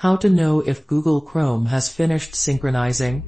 How to know if Google Chrome has finished synchronizing?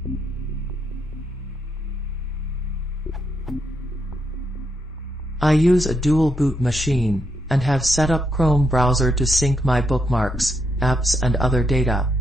I use a dual boot machine and have set up Chrome browser to sync my bookmarks, apps and other data.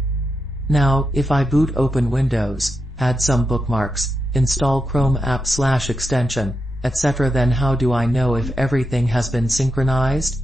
Now, if I boot open Windows, add some bookmarks, install Chrome app slash extension, etc. then how do I know if everything has been synchronized?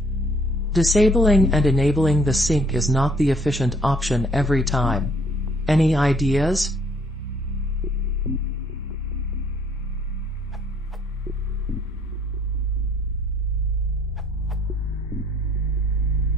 Disabling and enabling the sync is not the efficient option every time. Any ideas?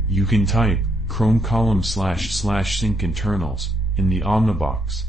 You can type Chrome colon slash slash sync internals in the Omnibox.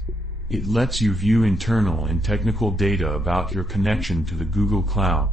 It lets you view internal and technical data about your connection to the Google Cloud.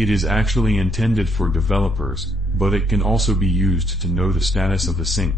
It is actually intended for developers, but it can also be used to know the status of the sync.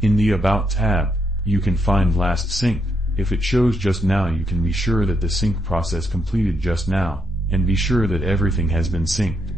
In the About tab, you can find last sync. If it shows just now you can be sure that the sync process completed just now, and be sure that everything has been synced.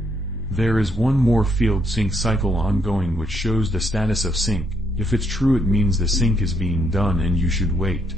There is one more field sync cycle ongoing which shows the status of sync. If it's true it means the sync is being done and you should wait.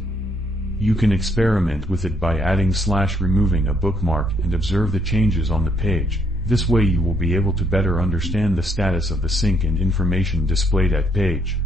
You can experiment with it by adding slash removing a bookmark and observe the changes on the page. This way you will be able to better understand the status of the sync and information displayed at page.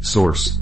Source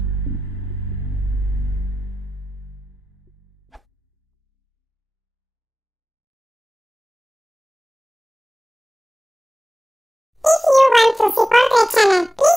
If you want